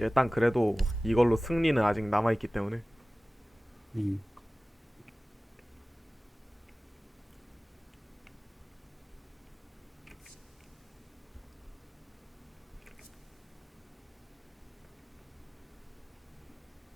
일단 그래도 이걸로 승리는 아직 남아있기 때문에. 음.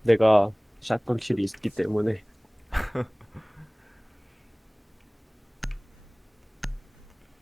내가 샷건 킬이 있기 때문에.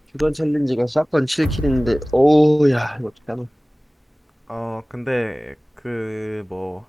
휴건 챌린지가 샷건 7킬인데 오우야 이거 어떡하나 어 근데 그 뭐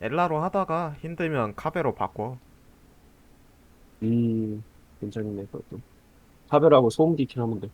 엘라로 하다가 힘들면 카베로 바꿔. 음 괜찮네 그것도. 차별하고 소음기 킬 하면 돼.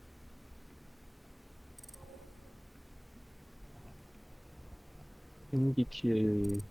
소음기 킬.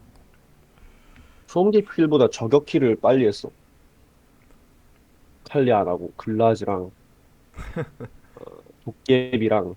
소음기 킬보다 저격 킬을 빨리 했어. 칼리 안 하고 글라즈랑 어, 도깨비랑.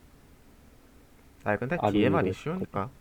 아 근데 아니, DMR이 쉬우니까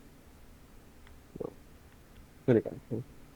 그러니까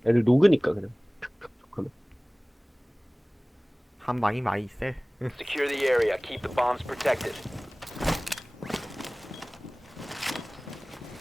애들 녹으니까 그냥 한 방이 많이 세 Secure the area. Keep the bombs protected.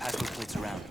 Pass those plates around.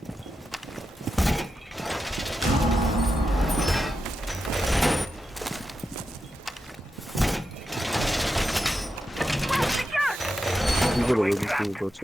이거를 왜 무슨 거지?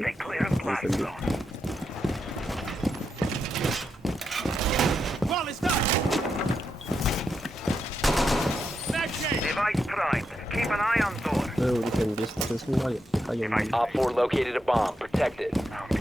Keep an eye on door. 왜 우리 밴디 사실 생각이 생각이 없는 Op 4 located a bomb. Protect it.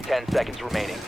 10 seconds remaining.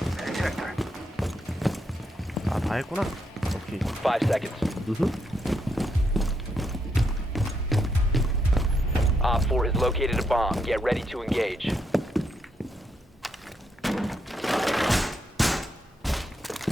아 다 했구나 오케이 5 seconds. 음흠. Op 4 has located a bomb. Get ready to engage.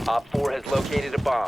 Op 4 has located a bomb.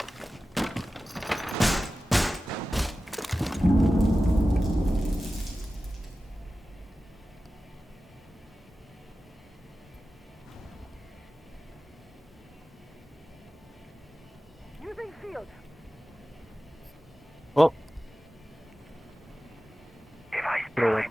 Door.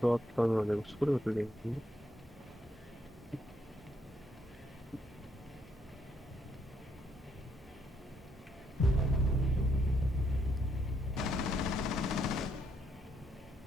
들어왔다는 내가 소리가 들리는데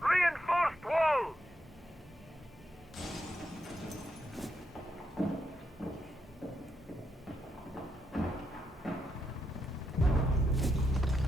Reinforced wall.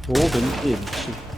오 밴디 미친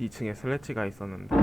2층에 슬래치가 있었는데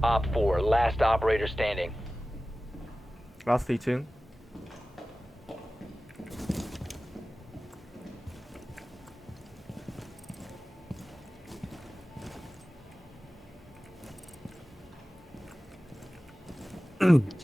Op 4, last operator standing. 라스트 2층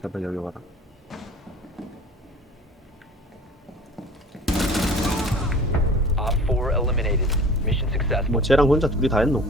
제발 여기 와라 Op 4 eliminated. Mission successful. 뭐 쟤랑 혼자 둘이 다 했노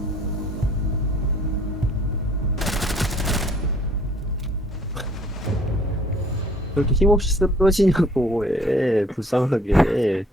그렇게 힘없이 쓰러지냐고 왜 불쌍하게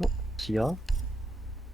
어? 지야?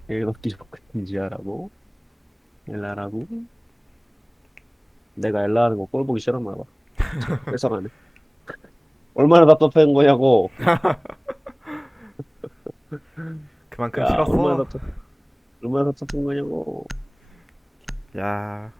일걷기 좋거든 지야라고? 엘라라고? 내가 엘라 하는 거 꼴 보기 싫었나 봐 뺏어가네. 얼마나 답답한 거냐고. 그만큼 야, 얼마나 싫었어 답답 얼마나 답답한 거냐고. 야.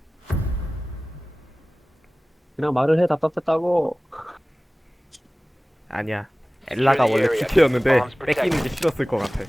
그냥 말을 해 답답했다고. 아니야. 엘라가 원래 기태였는데 뺏기는 게 싫었을 것 같아.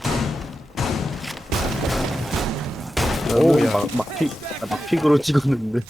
오, 야. 막, 막픽, 아, 막픽으로 찍었는데.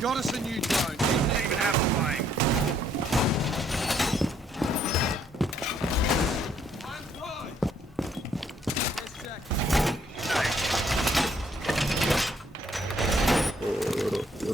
Got us a new drone.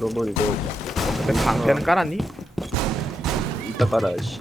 여러, 여러 번 이거. 근데 방패는 깔았니? 이따 깔아야지.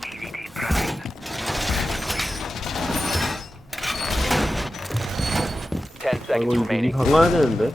Ten 아, seconds 이거 미리. 강화해야 되는데.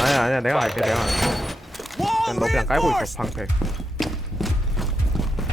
아니야 아니야 내가 할게 내가 할게. 그냥 너 그냥 깔고 있어 방패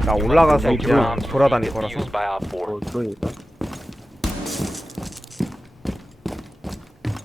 나 올라가서 그냥 돌아다닐 거라서 defused by Op 4. 어, 그러니까.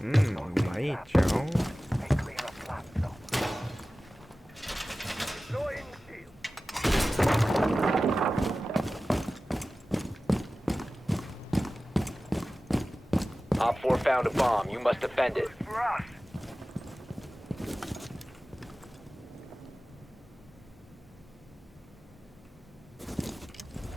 음 맛있죠 Op 4 found a bomb. You must defend it. For us.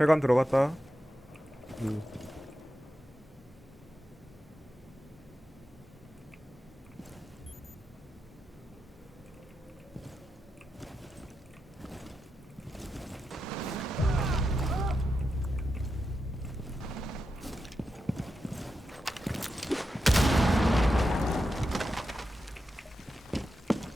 회관 들어갔다 음.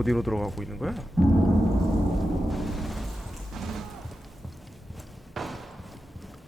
어디로 들어가고 있는 거야?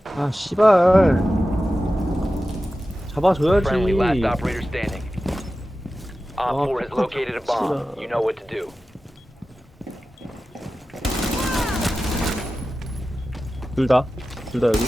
아, 씨발. 잡아줘야지. Friendly last operator standing. Op Oh, 4 has fuck. located a bomb. Shit. You know what to do. 둘 다. 둘 다 여기.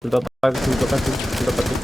둘 다 빨리, 둘다 빨리, 둘다 빨리.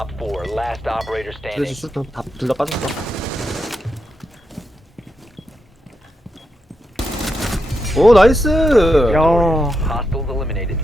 Op 4, last operator standing. 그래서 술탄 다, 둘다 빠졌어. 오, 나이스! 야 Hostiles eliminated.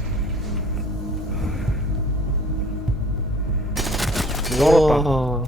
와.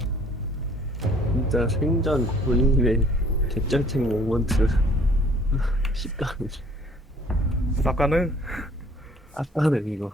진짜 생전 본인의 개쩔탱 모먼트. 십가는. 쌉가는 아까는 이거.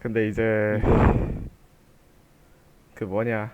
근데 이제 그 뭐냐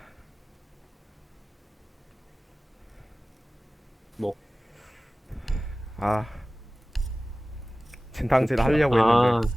뭐? 아 진탕질 하려고 아, 했는데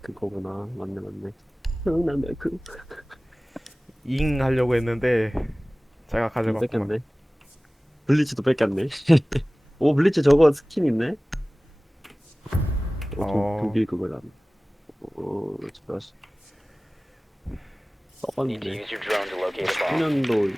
그거구나. 맞네, 맞네. 응, 난 그, 잉 하려고 했는데 제가. 가져갔구만 블리츠도 뺏겼네. 오, 블리츠 저거 스킨 있네? 어, 어. 독, 독일 그거 다. 어, 제가 Need to 써봤는데. use your drone to locate a bomb. 10년도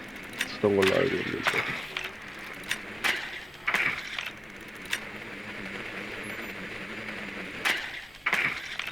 주던 걸로 알고 있는데.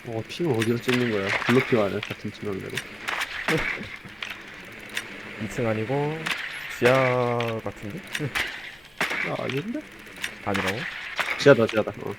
어, 핑을 어디로 찍는 거야? 블루핑 아니야? 같은 팀원대로. 2층 아니고 지하 같은데? 아, 아닌데? 아니라고? 지하다, 지하다. 어.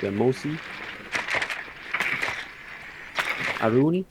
데모시? 아루니?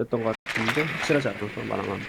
였던 것 같은데? 확실하지 않아서 말하면.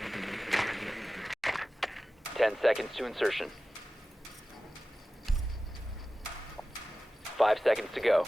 10 seconds to insertion. 5 seconds to go.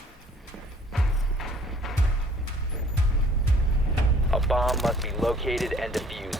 A bomb must be located and defused.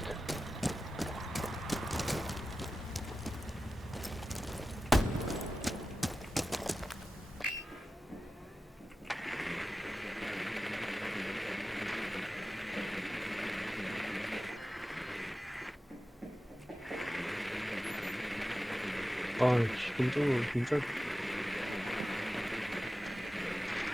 아이씨, 깜짝이야, 진짜.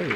에이.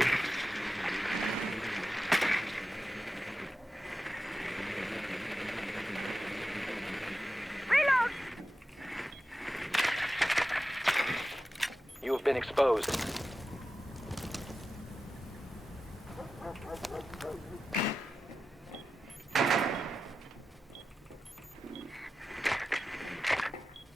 You have been exposed.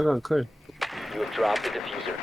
하강 클. You have dropped the diffuser.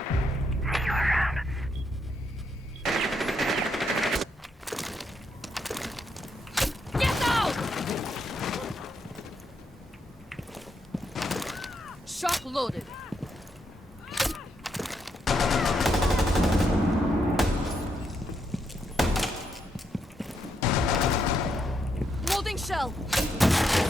Loading shell.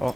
어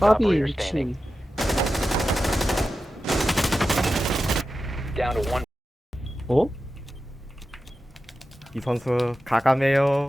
last 까비 operator standing. 미친 Down to one. 어? 이 선수 가감해요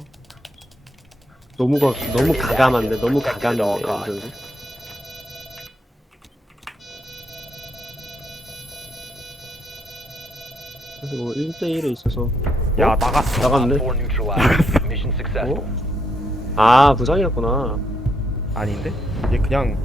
너무 가, 너무 가감한데 너무 가감인데 이 선수 그래서 뭐 1대1에 있어서 야 나갔어 나갔네 Op 4 neutralized. Mission successful. 아 부상이었구나 아닌데? 얘 그냥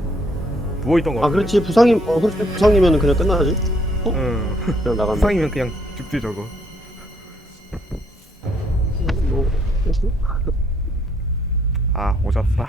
누워있던 거아 그렇지. 부상이 어 그렇지. 부상이면 그냥 끝나지? 응. 그냥 나갔네. 부상이면 그냥 죽지 저거. 뭐아 오졌다